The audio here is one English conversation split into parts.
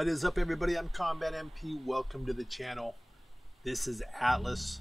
What is up everybody? I'm Combat MP. Welcome to the channel. This is Atlas.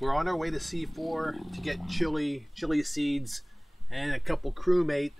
We're on our way to C4 to get chili, chili seeds, and a couple crewmate,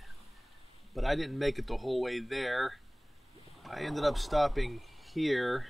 but I didn't make it the whole way there. I ended up stopping here,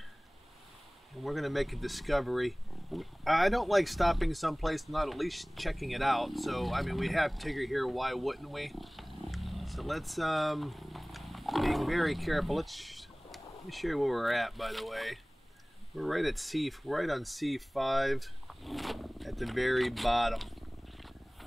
and we're going to make a discovery. I don't like stopping someplace not at least checking it out. So, I mean, we have Tigger here. Why wouldn't we? So let's, um, being very careful. Let's, let me show you where we're at, by the way. We're right at C, right on C5 at the very bottom.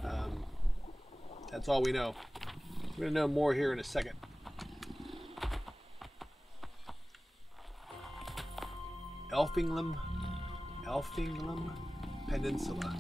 Um, that's all we know. We're going to know more here in a second. Elfingham, Elfingham Peninsula.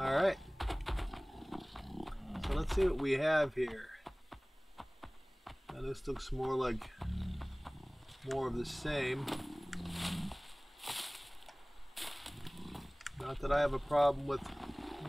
All right. So let's see what we have here. Now this looks more like more of the same. Not that I have a problem with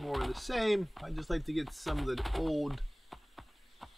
more of the same. I just like to get some of the old,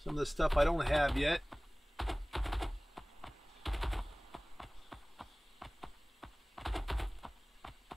some of the stuff I don't have yet.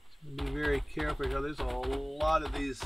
So be very careful here. There's a lot of these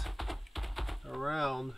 around.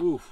Oof.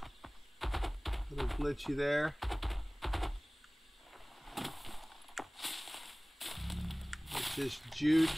A little glitchy there. Just jute.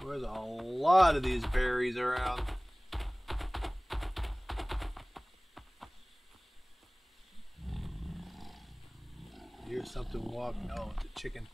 There's a lot of these berries around. Here's something walking. Oh, it's a chicken.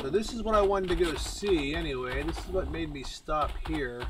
So this is what I wanted to go see anyway. This is what made me stop here.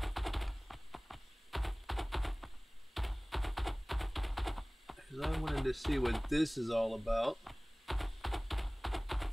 Because I wanted to see what this is all about.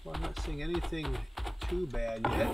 Well, I'm not seeing anything too bad yet.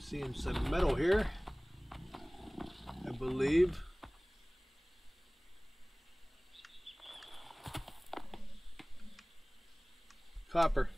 Seeing some metal here, I believe. Copper.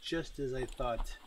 Just as I thought.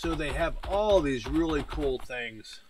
So they have all these really cool things.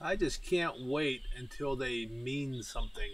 I just can't wait until they mean something.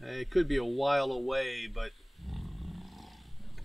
It could be a while away, but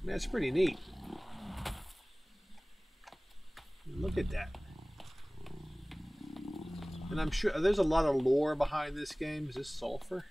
that's pretty neat. Look at that. And I'm sure there's a lot of lore behind this game. Is this sulfur?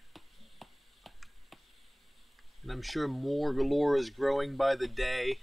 And I'm sure more lore is growing by the day.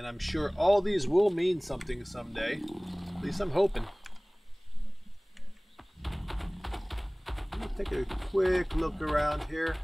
And I'm sure all these will mean something someday. At least I'm hoping. Let me take a quick look around here.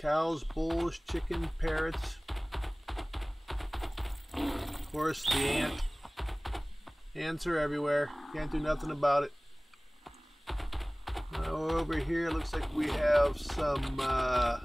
Cows, bulls, chicken, parrots. Of course, the ant. Ants are everywhere. Can't do nothing about it. Uh, over here, looks like we have some uh,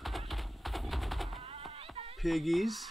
piggies.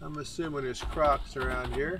I'm assuming there's crocs around here.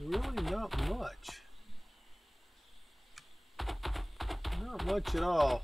Really not much. Not much at all.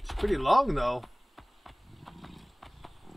It's pretty long though.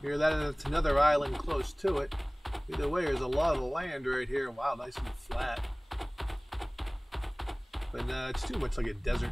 Here that? It's another island close to it. Either way, there's a lot of land right here. Wow, nice and flat. But uh, it's too much like a desert.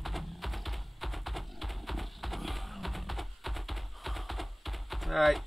Alright.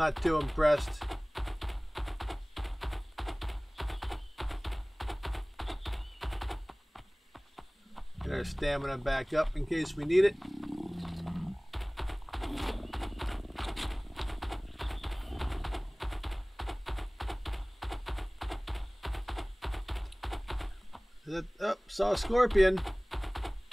not too impressed. Get our stamina back up in case we need it. That, oh, saw a scorpion.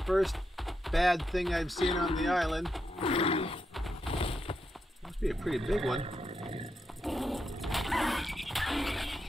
First bad thing I've seen on the island. Must be a pretty big one.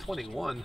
21.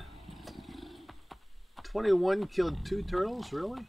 21 killed two turtles? Really?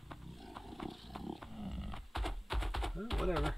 Oh, whatever.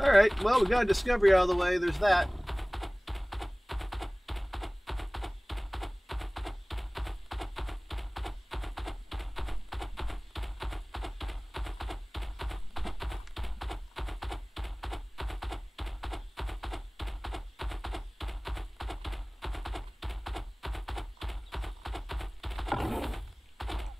Alright, well, we got a discovery out of the way. There's that.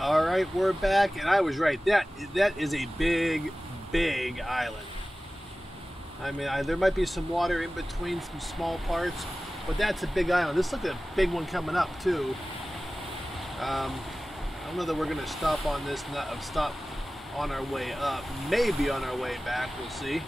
All right, we're back, and I was right. That that is a big, big island. I mean, I, there might be some water in between some small parts, but that's a big island. This looks like a big one coming up too. Um, don't know that we're gonna stop on this. Uh, stop on our way up. Maybe on our way back. We'll see.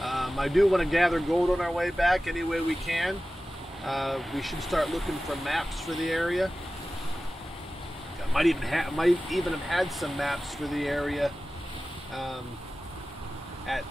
Um, I do want to gather gold on our way back any way we can. Uh, we should start looking for maps for the area. I Might even have might even have had some maps for the area um, at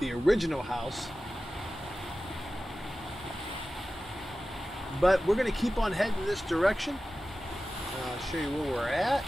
the original house. But we're going to keep on heading this direction. I'll show you where we're at.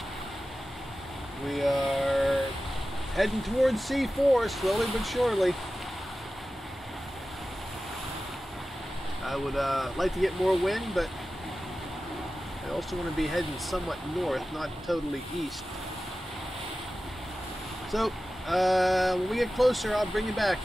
We are heading towards C4 slowly but surely. I would uh, like to get more wind, but I also want to be heading somewhat north, not totally east. So, uh, when we get closer, I'll bring you back.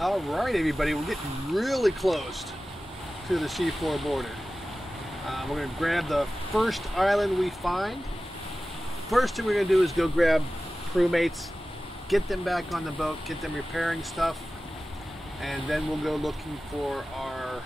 All right, everybody, we're getting really close to the C4 border. Uh, we're going to grab the first island we find. First thing we're going to do is go grab crewmates, get them back on the boat, get them repairing stuff, and then we'll go looking for our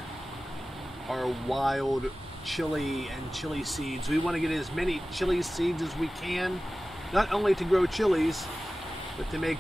our wild chili and chili seeds. We want to get as many chili seeds as we can, not only to grow chilies, but to make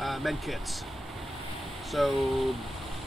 uh, med kits. So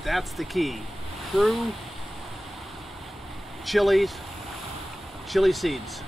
that's the key. Crew, chilies, chili seeds.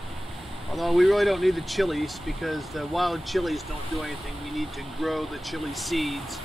Although we really don't need the chilies because the wild chilies don't do anything. We need to grow the chili seeds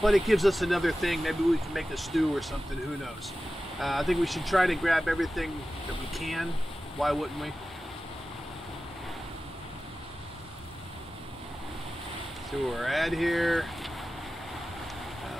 but it gives us another thing. Maybe we can make a stew or something. Who knows? Uh, I think we should try to grab everything that we can. Why wouldn't we? See where we're at here.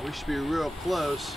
We should be real close.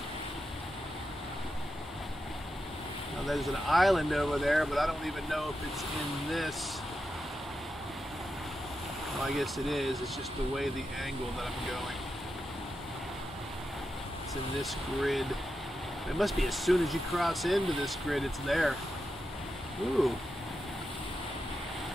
Now there's an island over there, but I don't even know if it's in this. Well, I guess it is. It's just the way the angle that I'm going It's in this grid. It must be as soon as you cross into this grid, it's there. Ooh.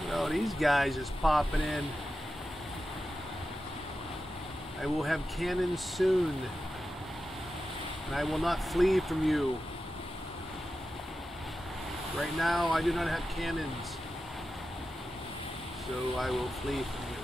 Well, these guys is popping in. I will have cannons soon. And I will not flee from you. Right now, I do not have cannons. So I will flee from you.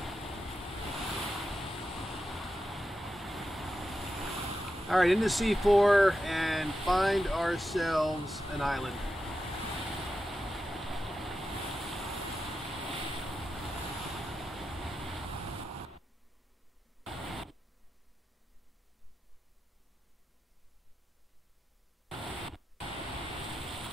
All right, into C4 and find ourselves an island.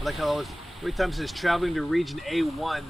I like how always, every time it says traveling to region A1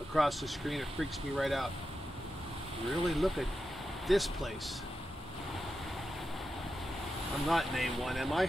across the screen, it freaks me right out. Really look at this place. I'm not in A1, am I?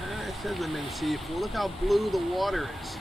Ah, it says I'm in C4. Look how blue the water is.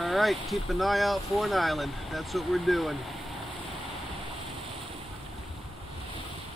Alright, keep an eye out for an island. That's what we're doing.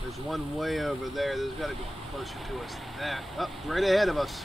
There's one way over there. There's got to be closer to us than that. Up, oh, right ahead of us.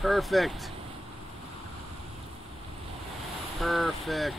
Perfect. Perfect.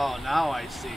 Oh, now I see.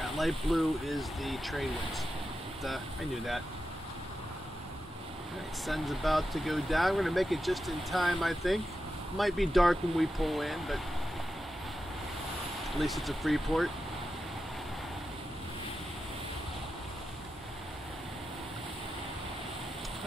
That light blue is the trade winds. I knew that. Sun's about to go down. We're going to make it just in time, I think. Might be dark when we pull in, but at least it's a free port.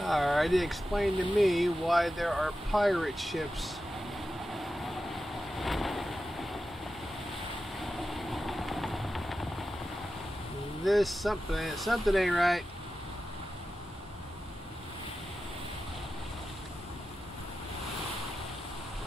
Alright, explain to me why there are pirate ships this something something ain't right.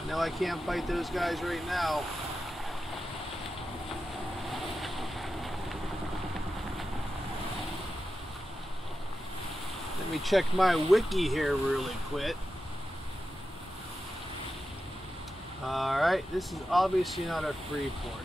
I know I can't fight those guys right now. Let me check my wiki here really quick. Alright, this is obviously not a free port.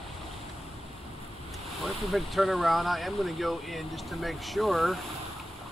Well, if we turn around, I am going to go in just to make sure,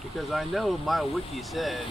because I know my wiki said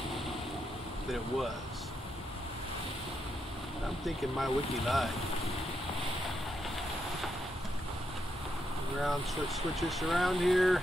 that it was. I'm thinking my wiki lied. Around, switch, switch this around here.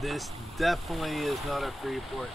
This definitely is not a free port.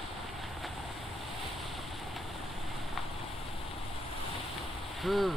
Hmm.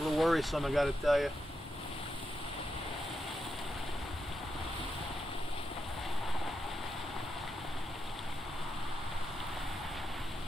A little worrisome, I gotta tell you.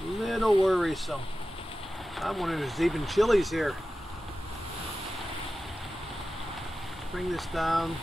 Little worrisome. I'm wondering if there's even chilies here. Bring this down.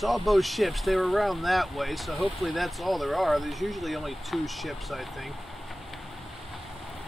Saw both ships. They were around that way, so hopefully that's all there are. There's usually only two ships, I think.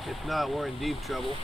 If not, we're in deep trouble.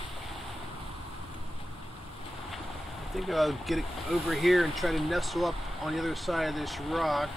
I think I'll get it over here and try to nestle up on the other side of this rock.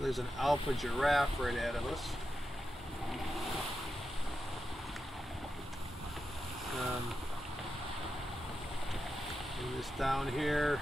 there's an alpha giraffe right ahead of us. Um, bring this down here.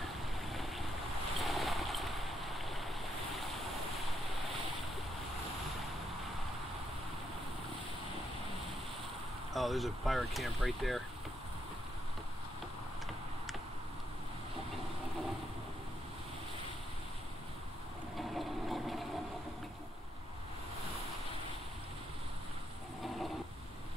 Oh, there's a pirate camp right there.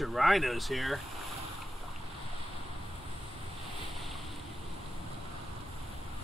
Bunch of rhinos here.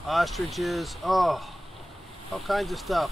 Ostriches. Oh, all kinds of stuff.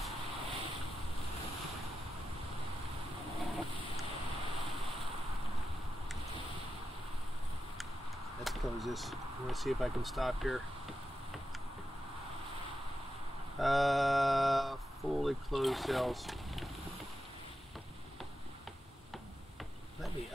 Let's close this. I want to see if I can stop here. Uh, fully closed cells.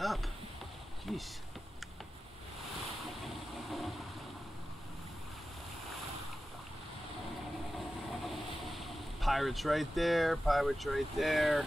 up. Jeez. Pirates right there, pirates right there.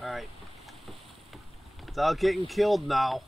Alright. Without getting killed now.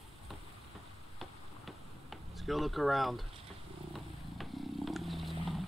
Let's go look around.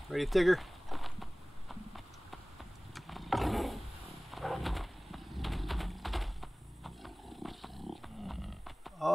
Ready, Tigger?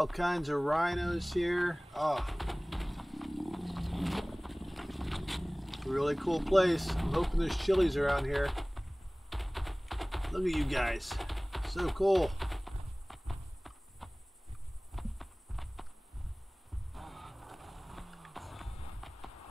All kinds of rhinos here. Oh. Really cool place. I'm hoping there's chilies around here. Look at you guys. So cool.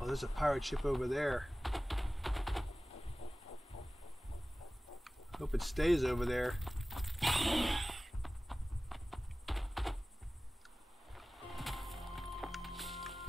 Oh, there's a pirate ship over there. Hope it stays over there.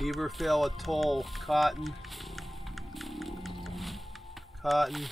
Beaverfell Atoll, cotton, cotton.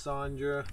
Sandra.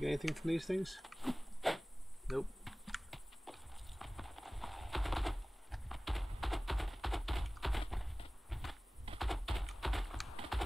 Get anything from these things? Nope.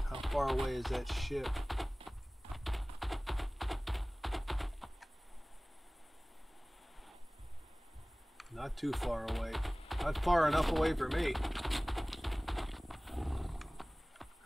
How is that ship? Not too far away. Not far enough away for me.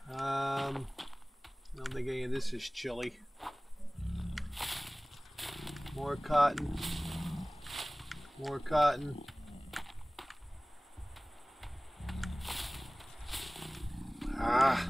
Um, I don't think any of this is chilly. More cotton. More cotton. Ah.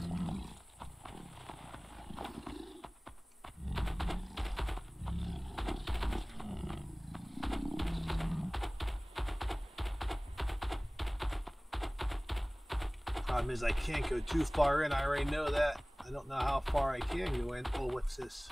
Problem is I can't go too far in. I already know that. I don't know how far I can go in. Oh, what's this?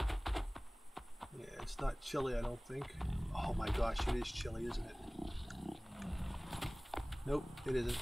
Yeah, it's not chilly, I don't think. Oh my gosh, it is chilly, isn't it? Nope, it isn't.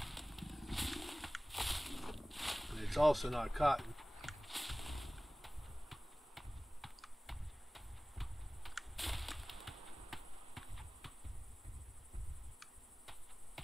And it's also not cotton.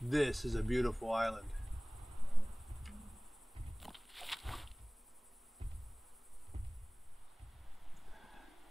This is a beautiful island.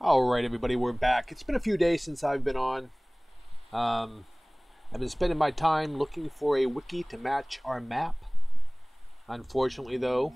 Alright everybody, we're back. It's been a few days since I've been on. Um, I've been spending my time looking for a wiki to match our map. Unfortunately though,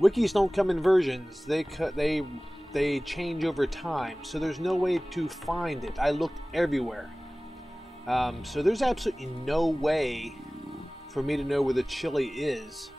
wikis don't come in versions. They they they change over time, so there's no way to find it. I looked everywhere. Um, so there's absolutely no way for me to know where the chili is.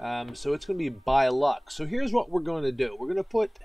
Um, so it's going to be by luck. So here's what we're going to do. We're going to put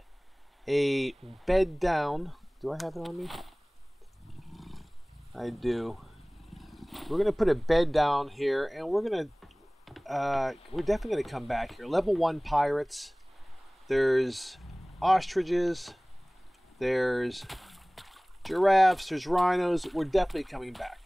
a bed down. Do I have it on me? I do. We're going to put a bed down here, and we're going to, uh, we're definitely going to come back here. Level 1 pirates. There's ostriches. There's giraffes. There's rhinos. We're definitely coming back.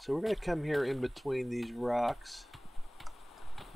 So we're going to come here in between these rocks.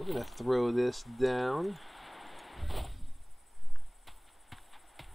We're going to throw this down.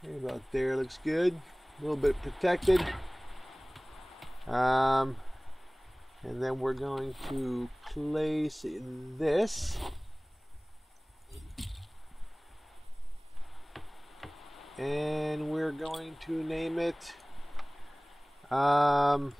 Right about there looks good. A little bit protected. Um, and then we're going to place this. And we're going to name it um,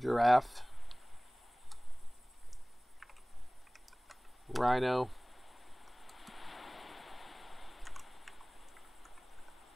giraffe. Rhino.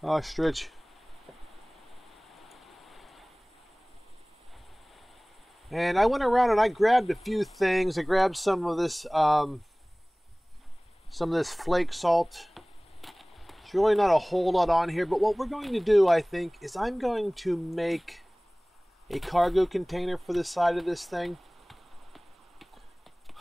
Ostrich. And I went around and I grabbed a few things. I grabbed some of this, um, some of this flake salt. It's really not a whole lot on here, but what we're going to do, I think, is I'm going to make a cargo container for the side of this thing.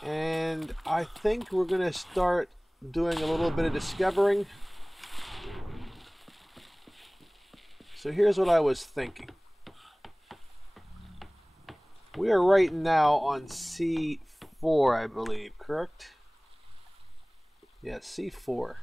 And I think we're going to start doing a little bit of discovering. So here's what I was thinking. We are right now on C5. C4, I believe, correct? Yeah, C4.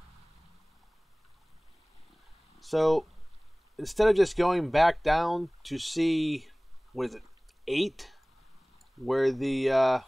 So instead of just going back down to C, what is it, 8, where the, uh,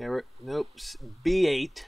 yeah, nope, B8,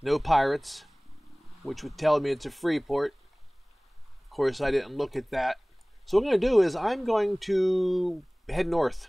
no pirates, which would tell me it's a free port. Of course, I didn't look at that. So what I'm going to do is I'm going to head north,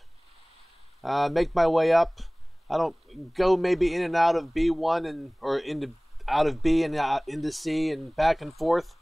uh, make my way up. I don't go maybe in and out of B1 and or into out of B and out into C and back and forth.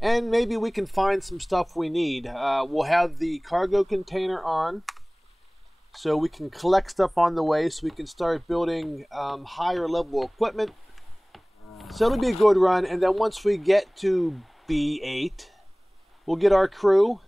And maybe we can find some stuff we need. Uh, we'll have the cargo container on so we can collect stuff on the way so we can start building um, higher level equipment. So it'll be a good run. And then once we get to B8, we'll get our crew.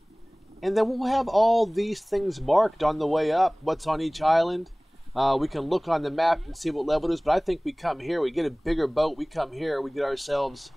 And then we'll have all these things marked on the way up. What's on each island. Uh, we can look on the map and see what level it is, but I think we come here, we get a bigger boat, we come here, we get ourselves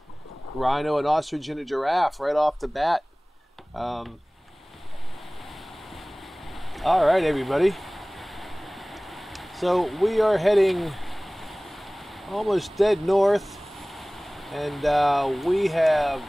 rhino, an ostrich, and a giraffe right off the bat. Um, all right, everybody. So we are heading almost dead north, and uh, we have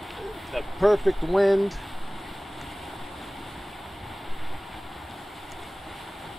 the perfect wind.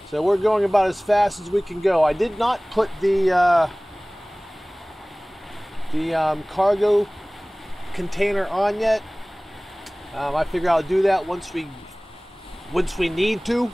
So we're going about as fast as we can go. I did not put the uh, the um, cargo container on yet. Um, I figure I'll do that once we once we need to.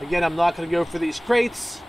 Again, I'm not going to go for these crates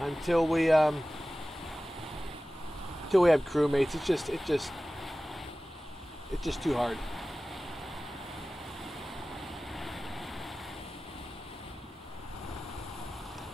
until we um, until we have crewmates. It's just it just it's just too hard.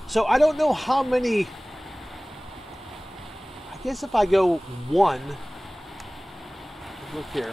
So I don't know how many. I guess if I go one, look here.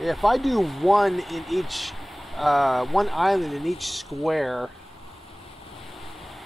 If I do one in each, uh, one island in each square,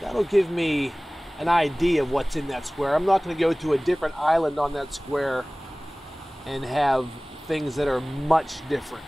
that'll give me an idea of what's in that square. I'm not going to go to a different island on that square and have things that are much different.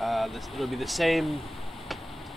Uh, this, it'll be the same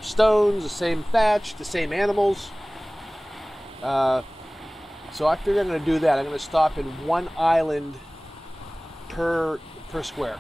stones, the same thatch, the same animals. Uh, so I figure I'm going to do that. I'm going to stop in one island per per square.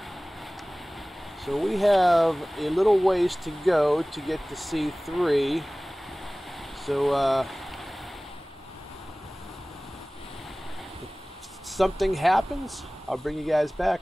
So we have a little ways to go to get to C3. So uh, if something happens, I'll bring you guys back.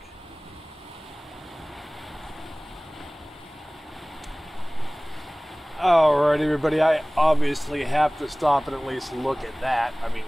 Alright, everybody, I obviously have to stop and at least look at that. I mean,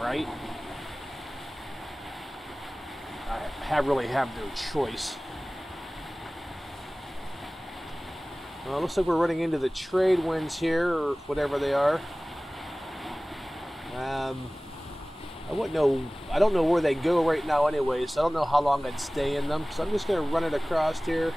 right? I have really have no choice. It looks like we're running into the trade winds here, or whatever they are. Um, I wouldn't know. I don't know where they go right now, anyway. So I don't know how long I'd stay in them. So I'm just gonna run it across here.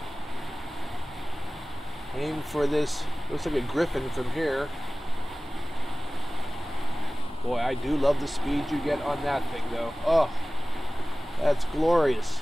Aim for this. Looks like a griffin from here. Boy, I do love the speed you get on that thing, though. Oh, that's glorious.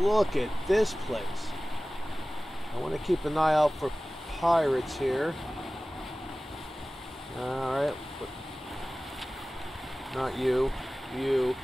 Look at this place. I want to keep an eye out for pirates here. Alright. Not you. You.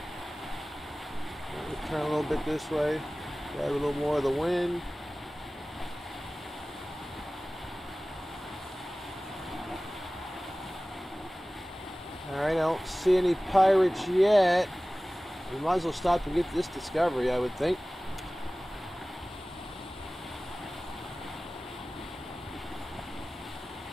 Turn a little bit this way. Grab a little more of the wind. Alright, I don't see any pirates yet. We might as well stop and get this discovery, I would think.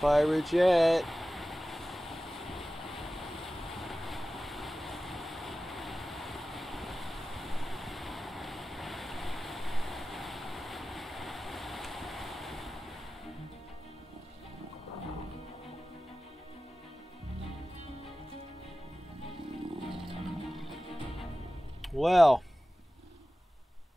No pirates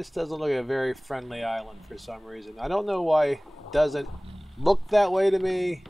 this doesn't look like a very friendly island for some reason. I don't know why it doesn't look that way to me,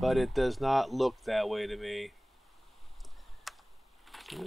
but it does not look that way to me.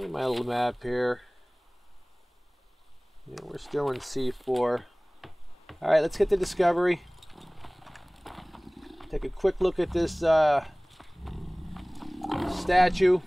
my little map here. Yeah, we're still in C4. Alright, let's get the Discovery. Take a quick look at this uh, statue.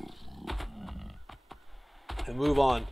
And move on.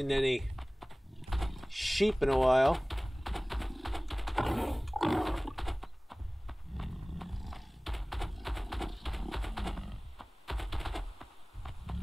Seen any sheep in a while.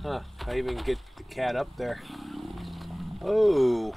Huh, I even get the cat up there. Oh.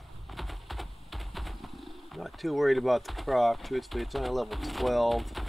Not too worried about the croc, truthfully, it's only level 12.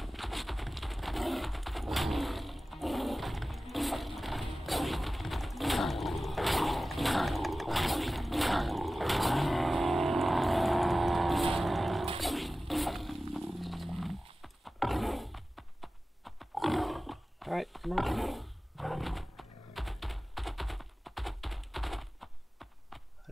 I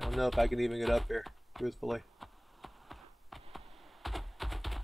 don't know if I can even get up here, truthfully.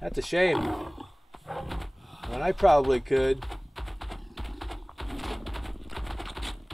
That's a shame. When I probably could.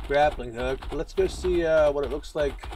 Grappling hook. Let's go see uh, what it looks like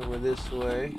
over this way.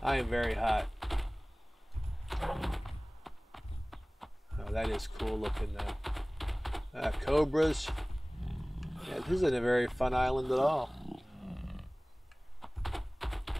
I am very hot. Oh, that is cool looking though. Uh, cobras. Yeah, this isn't a very fun island at all.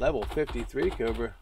Level 53 Cobra.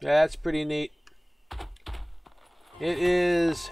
That's pretty neat. It is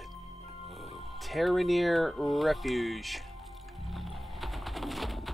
Terranir Refuge.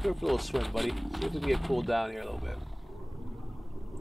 Go for a little swim, buddy. See if we can get cooled down here a little bit.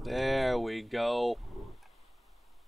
There we go.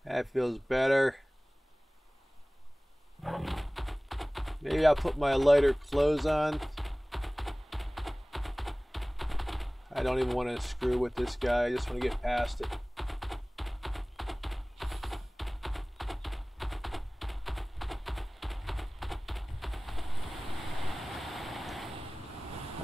That feels better. Maybe I'll put my lighter clothes on. I don't even want to screw with this guy. I just want to get past it.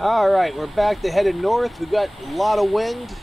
All right, we're back to headed north. We've got a lot of wind.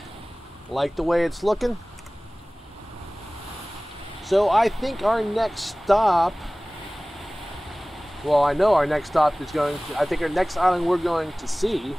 Like the way it's looking. So I think our next stop, well, I know our next stop is going to, I think our next island we're going to see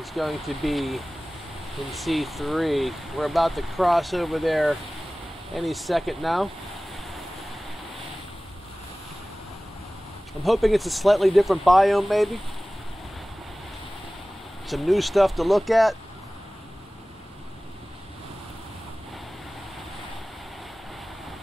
is going to be in C3. We're about to cross over there any second now. I'm hoping it's a slightly different biome maybe some new stuff to look at.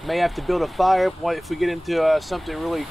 May have to build a fire if we get into uh, something really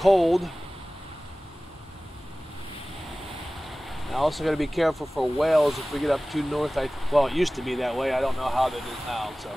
cold. I also got to be careful for whales if we get up too north. I, well, it used to be that way. I don't know how that is now. So.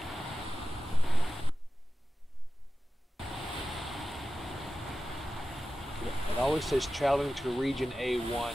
It always says traveling to region A1.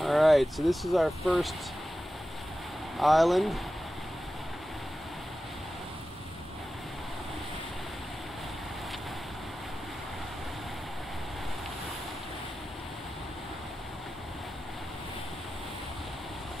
Alright, so this is our first island.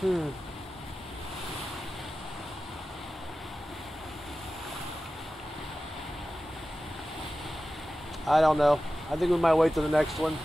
Hmm. I don't know. I think we might wait till the next one.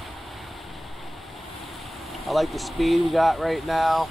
I like the speed we got right now.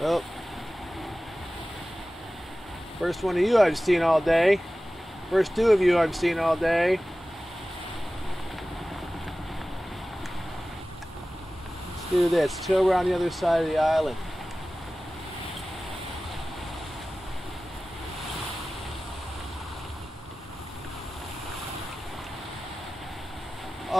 Oh. first one of you I've seen all day. First two of you I've seen all day. Let's do this. Let's go around the other side of the island.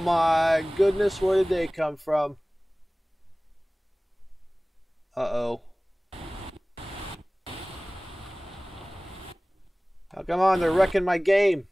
my goodness, where did they come from? Uh-oh. Oh, come on, they're wrecking my game.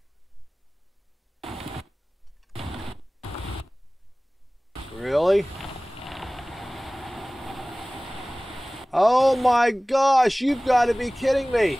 Really? Oh my gosh, you've got to be kidding me.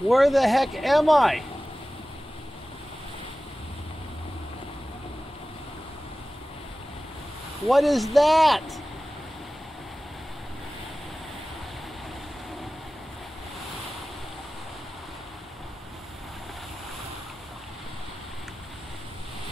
Where the heck am I? What is that?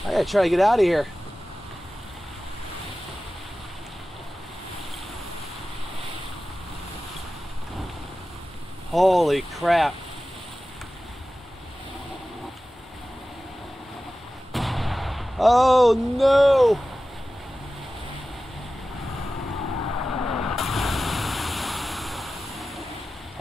I gotta try to get out of here. Holy crap. Oh no!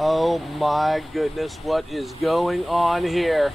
Oh my goodness, what is going on here?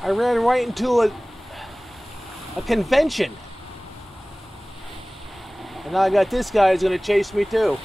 I ran right into a, a convention. And now I got this guy who's going to chase me too.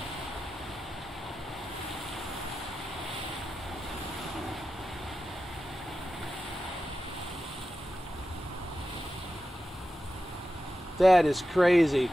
That is crazy.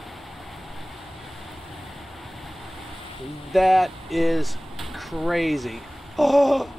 That is crazy. Oh!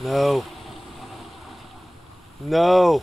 No. No.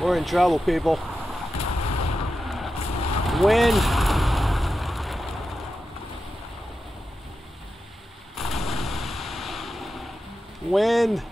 We're in trouble, people. Wind. Wind.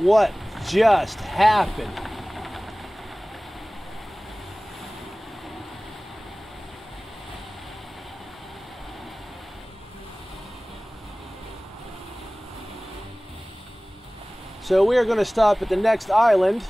What just happened? So we are going to stop at the next island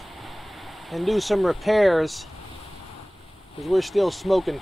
and do some repairs because we're still smoking.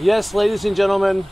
Yes, ladies and gentlemen,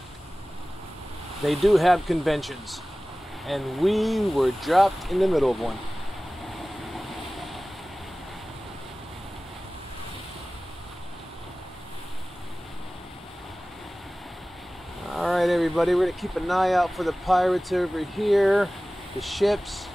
they do have conventions. And we were dropped in the middle of one. Alright everybody, we're going to keep an eye out for the pirates over here. The ships.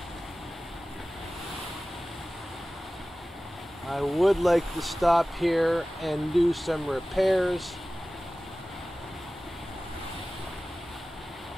I would like to stop here and do some repairs.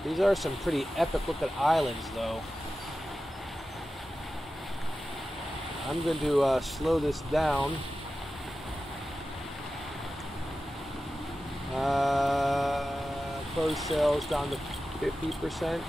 These are some pretty epic looking islands though. I'm going to uh, slow this down. Uh, close sails down to 50%.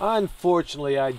Unfortunately, I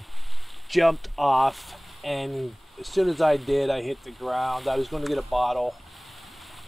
jumped off and as soon as I did, I hit the ground. I was going to get a bottle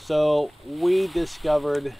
so we discovered,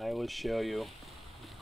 I will show you,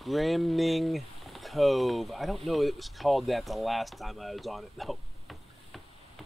Grimning Cove. I don't know it was called that the last time I was on it. No.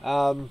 Um,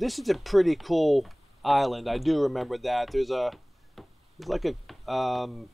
this is a pretty cool island. I do remember that. There's a, there's like a, um,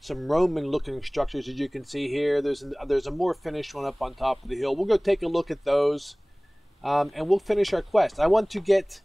some Roman-looking structures as you can see here. There's a, there's a more finished one up on top of the hill. We'll go take a look at those, um, and we'll finish our quest. I want to get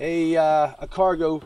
a, uh, a cargo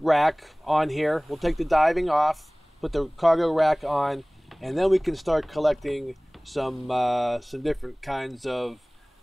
rack on here. We'll take the diving off, put the cargo rack on, and then we can start collecting some uh, some different kinds of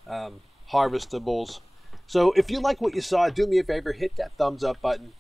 um, harvestables. So if you like what you saw, do me a favor, hit that thumbs up button.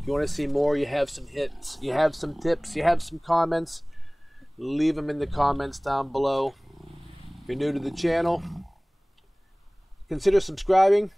If you want to see more, you have some hits, you have some tips, you have some comments, leave them in the comments down below. If you're new to the channel, consider subscribing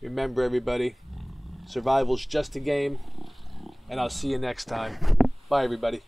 Remember, everybody, survival's just a game, and I'll see you next time. Bye, everybody.